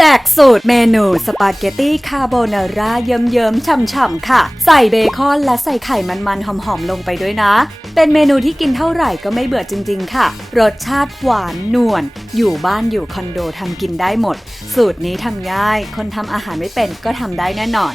แจกสูตรเมนูสปาเกตตี้คาโบนาร่าเยิ้มๆฉ่ำๆค่ะ ใส่เบคอนและใส่ไข่มันๆหอมๆลงไปด้วยนะ เป็นเมนูที่กินเท่าไหร่ก็ไม่เบื่อจริง ๆ ค่ะ รสชาติหวานนวลอยู่บ้านอยู่คอนโดทำกินได้หมด สูตรนี้ทำง่าย คนทำอาหารไม่เป็นก็ทำได้แน่นอน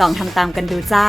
ลองทำตามกันดูจ้า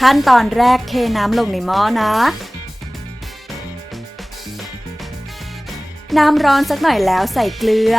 ขั้นตอนแรกเทน้ำลงในหม้อนะ น้ำร้อนสักหน่อยแล้วใส่เกลือ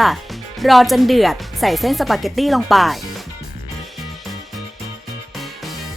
รอจนเดือด ใส่เส้นสปาเกตตี้ลงไป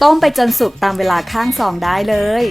ต้มไปจนสุกตามเวลาข้างซองได้เลย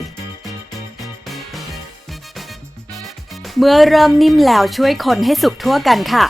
เมื่อเริ่มนิ่มแล้วช่วยคนให้สุกทั่วกันค่ะ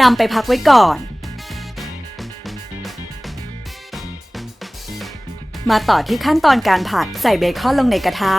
นำไปพักไว้ก่อน มาต่อที่ขั้นตอนการผัดใส่เบคอนลงในกระทะ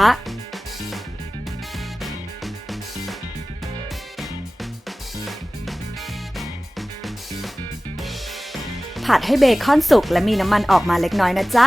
ผัดให้เบคอนสุกและมีน้ำมันออกมาเล็กน้อยนะจ๊ะ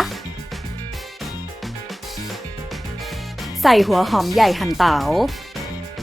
ใส่หัวหอมใหญ่หั่นเตา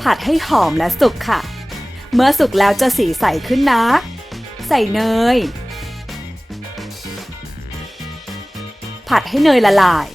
ผัดให้หอมและสุกค่ะ เมื่อสุกแล้วจะสีใสขึ้นนะ ใส่เนย ผัดให้เนยละลาย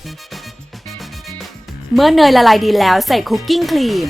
เมื่อเนยละลายดีแล้วใส่คุกกิ้งครีม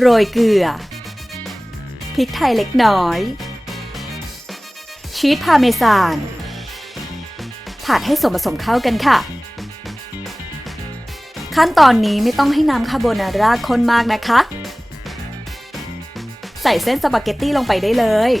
โรยเกลือ พริกไทยเล็กน้อย ชีสพาเมซาน ผัดให้ส่วนผสมเข้ากันค่ะ ขั้นตอนนี้ไม่ต้องให้น้ำคาโบนาร่าข้นมากนะคะ ใส่เส้นสปาเกตตี้ลงไปได้เลย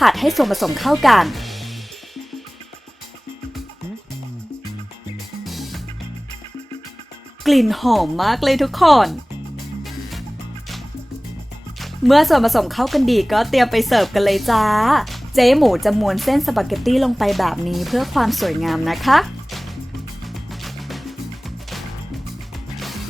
ผัดให้ส่วนผสมเข้ากัน กลิ่นหอมมากเลยทุกคน เมื่อส่วนผสมเข้ากันดีก็เตรียมไปเสิร์ฟกันเลยจ้า เจ๊หมูจะม้วนเส้นสปาเกตตี้ลงไปแบบนี้เพื่อความสวยงามนะคะ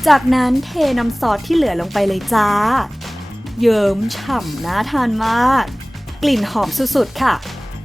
จากนั้นเทน้ำซอสที่เหลือลงไปเลยจ้า เยิ้มฉ่ำน่าทานมาก กลิ่นหอมสุดๆ ค่ะ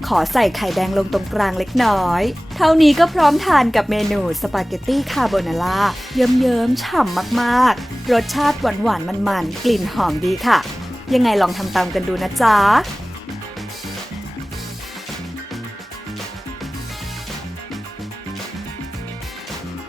ขอใส่ไข่แดงลงตรงกลางเล็กน้อย เท่านี้ก็พร้อมทานกับเมนูสปาเกตตี้คาโบนาร่าเยิ้มๆ ฉ่ำมากๆ รสชาติหวานๆ มันๆ กลิ่นหอมดีค่ะ ยังไงลองทำตามกันดูนะจ๊ะ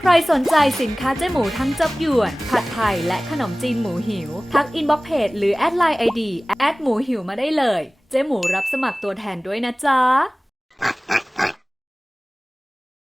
รสนใจสินค้าเจ๊หมูทั้งจับหยวน ผัดไทย และขนมจีนหมูหิว ทักอินบ็อกเพจหรือแอดไลน์ไอดีแอดหมูหิวมาได้เลย เจ๊หมูรับสมัครตัวแทนด้วยนะจ๊ะ